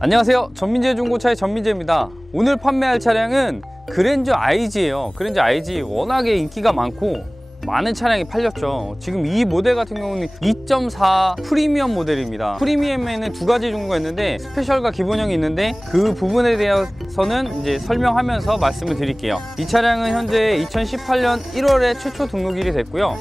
안녕하세요. 전민재 중고차의 전민재입니다. 오늘 판매할 차량은 그랜저 IG예요. 그랜저 IG 워낙에 인기가 많고 많은 차량이 팔렸죠. 지금 이 모델 같은 경우는 2.4 프리미엄 모델입니다. 프리미엄에는 두 가지 종류가 있는데 스페셜과 기본형이 있는데 그 부분에 대해서는 이제 설명하면서 말씀을 드릴게요. 이 차량은 현재 2018년 1월에 최초 등록일이 됐고요.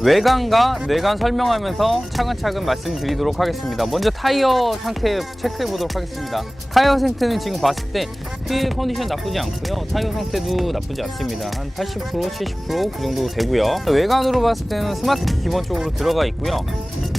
외관과 내관 설명하면서 차근차근 말씀드리도록 하겠습니다. 먼저 타이어 상태 체크해 보도록 하겠습니다. 타이어 상태는 지금 봤을 때 휠 컨디션 나쁘지 않고요. 타이어 상태도 나쁘지 않습니다. 한 80% 70%그 정도 되고요. 외관 으로 봤을 때는 스마트 키 기본적으로 들어가 있고요.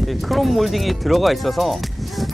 이 크롬 몰딩이 들어가 있어서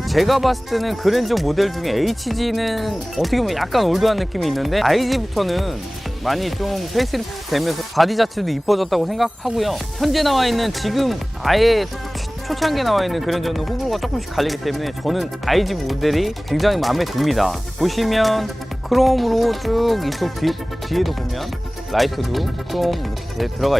제가 봤을 때는 그랜저 모델 중에 HG는 어떻게 보면 약간 올드한 느낌이 있는데 IG부터는 많이 좀 페이스리프트 되면서 바디 자체도 이뻐졌다고 생각하고요. 현재 나와 있는 지금 아예 초- 초창기에 나와 있는 그랜저는 호불호가 조금씩 갈리기 때문에 저는 IG 모델이 굉장히 마음에 듭니다. 보시면 크롬으로 쭉 이쪽 뒤, 뒤에도 보면 라이트도 크롬 이렇게 돼- 들어가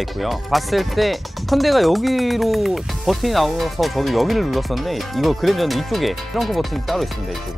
있고요. 봤을 때 현대가 여기로 버튼이 나와서 저도 여기를 눌렀었는데 이거 그랜저는 이쪽에 트렁크 버튼이 따로 있습니다. 이쪽에.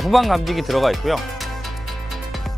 후방 감지기 들어가 있고요.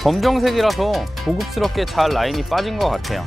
검정색이라서 고급스럽게 잘 라인이 빠진 것 같아요.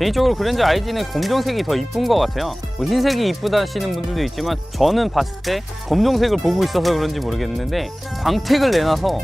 개인적으로 그랜저 IG는 검정색이 더 이쁜 것 같아요. 뭐 흰색이 이쁘다 하시는 분들도 있지만 저는 봤을 때 검정색을 보고 있어서 그런지 모르겠는데 광택을 내놔서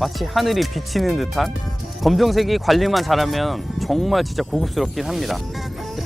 마치 하늘이 비치는 듯한 검정색이 관리만 잘하면 정말 진짜 고급스럽긴 합니다.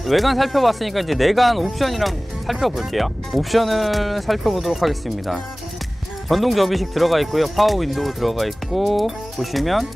외관 살펴봤으니까 이제 내관 옵션이랑 살펴볼게요. 옵션을 살펴보도록 하겠습니다. 전동 접이식 들어가 있고요. 파워 윈도우 들어가 있고 보시면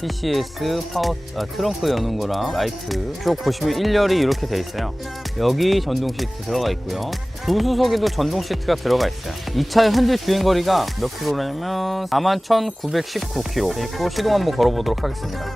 TCS 파워 아, 트렁크 여는 거랑 라이트 쭉 보시면 1열이 이렇게 돼 있어요. 여기 전동 시트 들어가 있고요. 조수석에도 전동 시트가 들어가 있어요. 이 차의 현재 주행 거리가 몇 킬로냐면 41,919km 돼 있고 시동 한번 걸어보도록 하겠습니다.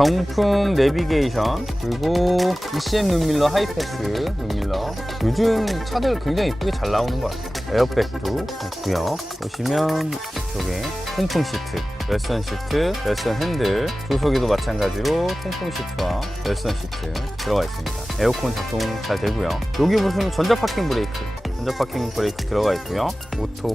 정품 내비게이션 그리고 ECM 룸밀러 하이패스 룸밀러 요즘 차들 굉장히 이쁘게 잘 나오는 것 같아요 에어백도 있고요 보시면 이쪽에 통풍 시트 열선 시트 열선 핸들 조석에도 마찬가지로 통풍 시트와 열선 시트 들어가 있습니다 에어컨 작동 잘 되고요 여기 보시면 전자 파킹 브레이크 전자 파킹 브레이크 들어가 있고요. 오토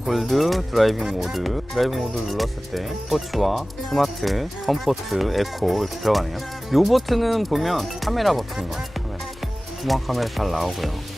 홀드, 드라이빙 모드. 드라이빙 모드 눌렀을 때 스포츠와 스마트, 컴포트, 에코 이렇게 들어가네요. 이 버튼은 보면 카메라 버튼인 것 같아요. 카메라. 후방 카메라 잘 나오고요.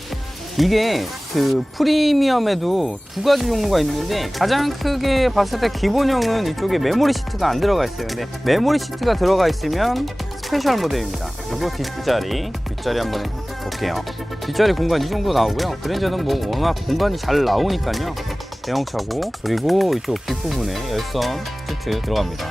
이게 그 프리미엄에도 두 가지 종류가 있는데 가장 크게 봤을 때 기본형은 이쪽에 메모리 시트가 안 들어가 있어요. 근데 메모리 시트가 들어가 있으면 스페셜 모델입니다. 그리고 뒷자리, 뒷자리 한번 볼게요. 뒷자리 공간 이 정도 나오고요. 그랜저는 뭐 워낙 공간이 잘 나오니까요. 대형차고 그리고 이쪽 뒷부분에 열선 시트 들어갑니다.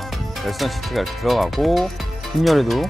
열선 시트가 이렇게 들어가고 뒷열에도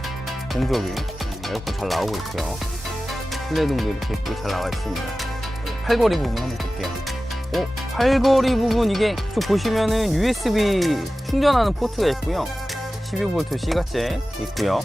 공조기 에어컨 잘 나오고 있고요. 실내등도 이렇게 예쁘게 잘 나와 있습니다. 팔걸이 부분 한번 볼게요. 어, 팔걸이 부분 이게 쭉 보시면은 USB 충전하는 포트가 있고요. 12V C가째 있고요.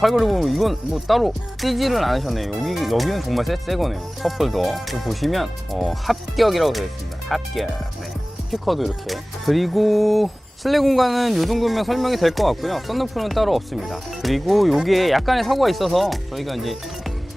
팔걸이 부분 이건 뭐 따로 띄지를 않으셨네요. 여기 여기는 정말 새, 새 거네요. 컵홀더 여기 보시면 어, 합격이라고 되어 있습니다. 합격. 네. 스피커도 이렇게. 그리고 실내 공간은 이 정도면 설명이 될 것 같고요. 썬루프는 따로 없습니다. 그리고 여기에 약간의 사고가 있어서 저희가 이제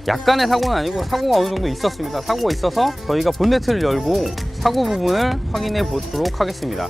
약간의 사고는 아니고 사고가 어느 정도 있었습니다. 사고가 있어서 저희가 본네트를 열고 사고 부분을 확인해 보도록 하겠습니다.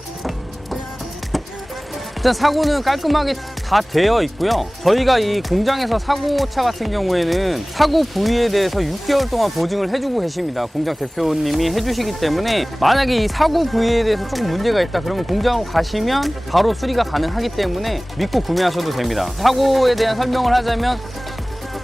일단 사고는 깔끔하게 다 되어 있고요. 저희가 이 공장에서 사고차 같은 경우에는 사고 부위에 대해서 6개월 동안 보증을 해주고 계십니다. 공장 대표님이 해주시기 때문에 만약에 이 사고 부위에 대해서 조금 문제가 있다 그러면 공장으로 가시면 바로 수리가 가능하기 때문에 믿고 구매하셔도 됩니다. 사고에 대한 설명을 하자면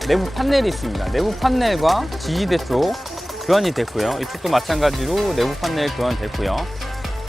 내부 판넬이 있습니다. 내부 판넬과 지지대 쪽 교환이 됐고요. 이쪽도 마찬가지로 내부 판넬 교환됐고요.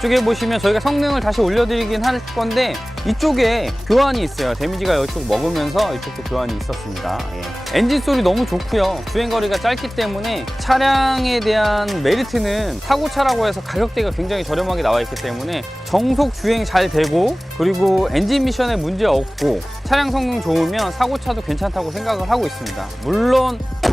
이쪽에 보시면 저희가 성능을 다시 올려드리긴 할 건데 이쪽에 교환이 있어요. 데미지가 이쪽 먹으면서 이쪽도 교환이 있었습니다. 예. 엔진 소리 너무 좋고요. 주행거리가 짧기 때문에 차량에 대한 메리트는 사고차라고 해서 가격대가 굉장히 저렴하게 나와 있기 때문에 정속 주행 잘 되고 그리고 엔진 미션에 문제 없고 차량 성능 좋으면 사고차도 괜찮다고 생각을 하고 있습니다. 물론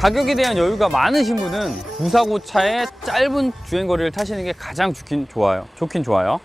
가격에 대한 여유가 많으신 분은 무사고차의 짧은 주행거리를 타시는 게 가장 좋긴 좋아요. 좋긴 좋아요.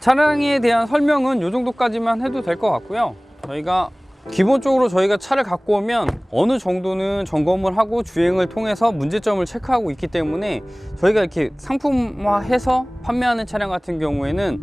차량에 대한 설명은 이 정도까지만 해도 될 것 같고요. 저희가 기본적으로 저희가 차를 갖고 오면 어느 정도는 점검을 하고 주행을 통해서 문제점을 체크하고 있기 때문에 저희가 이렇게 상품화해서 판매하는 차량 같은 경우에는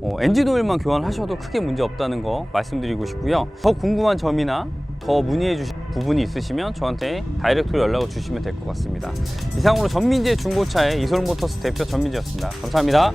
어, 엔진 오일만 교환하셔도 크게 문제 없다는 거 말씀드리고 싶고요. 더 궁금한 점이나 더 문의해 주실 부분이 있으시면 저한테 다이렉트로 연락을 주시면 될 것 같습니다. 이상으로 전민재 중고차의 이솔모터스 대표 전민재였습니다. 감사합니다.